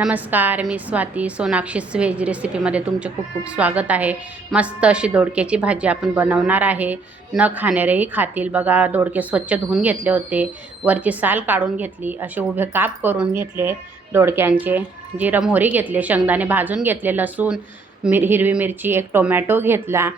नमस्कार मी स्वाती सोनाक्षी स्वेज रेसिपीमध्ये तुमचे खूप खूप स्वागत आहे. मस्त अशी दोडक्याची भाजी आपण बनवणार आहे. न खाणारेही खातील. बघा दोडके स्वच्छ धुवून घेतले होते. वरची साल काढून घेतली. असे उभे काप करून घेतले दोडक्यांचे. जिरं मोहरी घेतले शेंगदाणे भाजून घेतले लसूण मिर हिरवी मिरची एक टोमॅटो घेतला.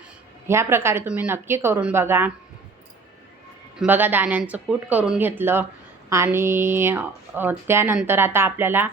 ह्या प्रकारे तुम्ही नक्की करून बघा. बघा दाण्यांचं कूट करून घेतलं. आणि त्यानंतर आता आपल्याला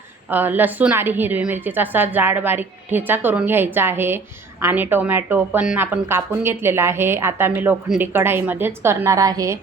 लसूण आणि हिरवी मिरचीचा असा जाड बारीक ठेचा करून घ्यायचा आहे. आणि टोमॅटो पण आपण कापून घेतलेला आहे. आता मी लोखंडी कढाईमध्येच करणार आहे.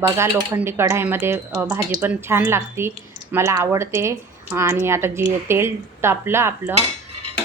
बघा लोखंडी कढाईमध्ये भाजी पण छान लागती. मला आवडते. आणि आता जी तेल तापलं आपलं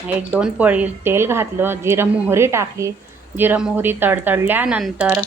एक दोन पळी तेल घातलं जिरं मोहरी टाकली. जिरं मोहरी तडतडल्यानंतर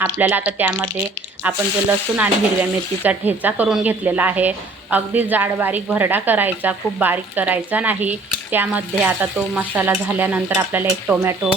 आपल्याला आता त्यामध्ये आपण जो लसूण आणि हिरव्या मिरचीचा ठेचा करून घेतलेला आहे. अगदी जाड बारीक भरडा करायचा खूप बारीक करायचा नाही. त्यामध्ये आता तो मसाला झाल्यानंतर आपल्याला एक टोमॅटो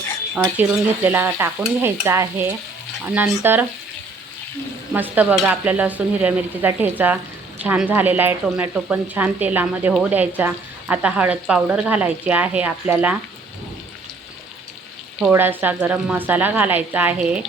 चिरून घेतलेला टाकून घ्यायचा आहे. नंतर मस्त बघा आपल्या लसूण हिरव्या मिरचीचा ठेचा छान झालेला आहे. टोमॅटो पण छान तेलामध्ये होऊ द्यायचा. आता हळद पावडर घालायची आहे आपल्याला. थोडासा गरम मसाला घालायचा आहे.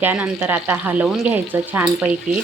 त्यानंतर आता हलवून घ्यायचं छानपैकी.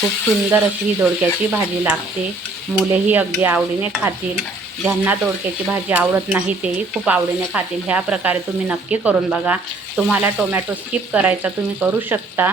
खूप सुंदर अशी ही दोडक्याची भाजी लागते. मुलेही अगदी आवडीने खातील. ज्यांना दोडक्याची भाजी आवडत नाही तेही खूप आवडीने खातील. ह्या प्रकारे तुम्ही नक्की करून बघा. तुम्हाला टोमॅटो स्किप करायचा तुम्ही करू शकता.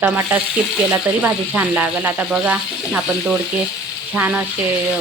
टमाटा स्किप केला तरी भाजी छान लागेल. आता बघा आपण दोडके छान असे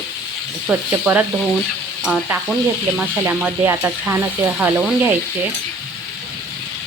स्वच्छ परत धुवून टाकून घेतले मसाल्यामध्ये. आता छान असे हलवून घ्यायचे.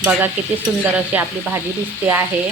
बघा किती सुंदर अशी आपली भाजी दिसते आहे.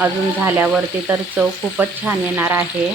अजून झाल्यावरती तर चव खूपच छान येणार आहे.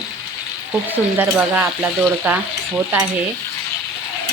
खूप सुंदर बघा आपला दोडका होत आहे.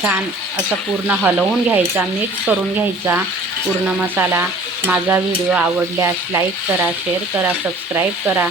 छान असं पूर्ण हलवून घ्यायचा मिक्स करून घ्यायचा. पूर्ण मसाला माझा व्हिडिओ आवडल्यास लाईक करा शेअर करा सबस्क्राईब करा.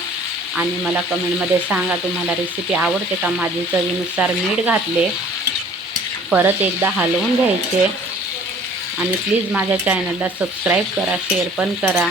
आणि मला कमेंटमध्ये सांगा तुम्हाला रेसिपी आवडते का? माझी चवीनुसार मीठ घातले. परत एकदा हलवून घ्यायचे. आणि प्लीज माझ्या चॅनलला सबस्क्राईब करा शेअर पण करा.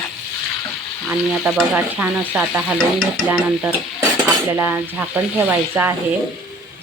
आणि आता बघा छान असं आता हलवून घेतल्यानंतर आपल्याला झाकण ठेवायचं आहे.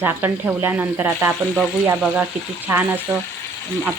झाकण ठेवल्यानंतर आता आपण बघूया बघा किती छान असं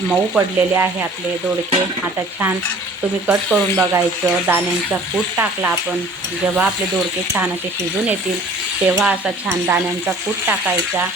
मऊ पडलेले आहे आपले दोडके. आता छान तुम्ही कट करून बघायचं. दाण्यांचा कूट टाकला आपण. जेव्हा आपले दोडके छान असे शिजून येतील तेव्हा असा छान दाण्यांचा कूट टाकायचा.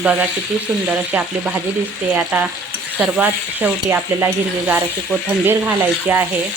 बघा किती सुंदर अशी आपली भाजी दिसते. आता सर्वात शेवटी आपल्याला हिरवीगार अशी कोथंबीर घालायची आहे.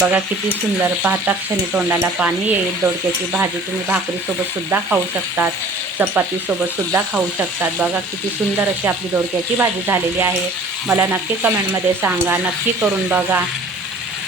बघा किती सुंदर पाहता क्षणी तोंडाला पाणी येईल. दोडक्याची भाजी तुम्ही भाकरीसोबतसुद्धा खाऊ शकतात. चपातीसोबतसुद्धा खाऊ शकतात. बघा किती सुंदर अशी आपली दोडक्याची भाजी झालेली आहे. मला नक्की कमेंटमध्ये सांगा. नक्की करून बघा.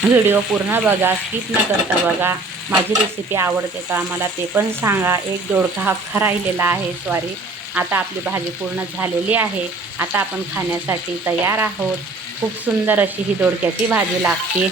व्हिडिओ पूर्ण बघा. स्किप न करता बघा. माझी रेसिपी आवडते का? मला ते पण सांगा. एक दोडका हा राहिलेला आहे. सॉरी आता आपली भाजी पूर्ण झालेली आहे. आता आपण खाण्यासाठी तयार आहोत. खूप सुंदर अशी ही दोडक्याची भाजी लागते.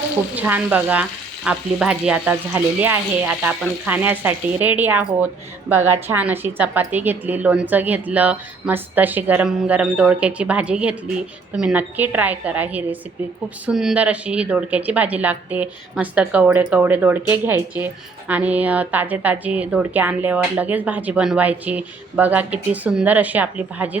खूप छान बघा आपली भाजी आता झालेली आहे. आता आपण खाण्यासाठी रेडी आहोत. बघा छान अशी चपाती घेतली लोणचं घेतलं मस्त अशी गरम गरम दोडक्याची भाजी घेतली. तुम्ही नक्की ट्राय करा ही रेसिपी खूप सुंदर अशी ही दोडक्याची भाजी लागते. मस्त कवडे कवडे दोडके घ्यायचे आणि ताजे ताजे दोडके आणल्यावर लगेच भाजी बनवायची. बघा किती सुंदर अशी आपली भाजी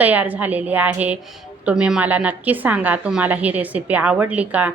तयार झालेली आहे. तुम्ही मला नक्की सांगा तुम्हाला ही रेसिपी आवडली का?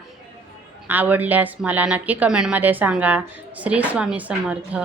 आवडल्यास मला नक्की कमेंटमध्ये सांगा. श्री स्वामी समर्थ.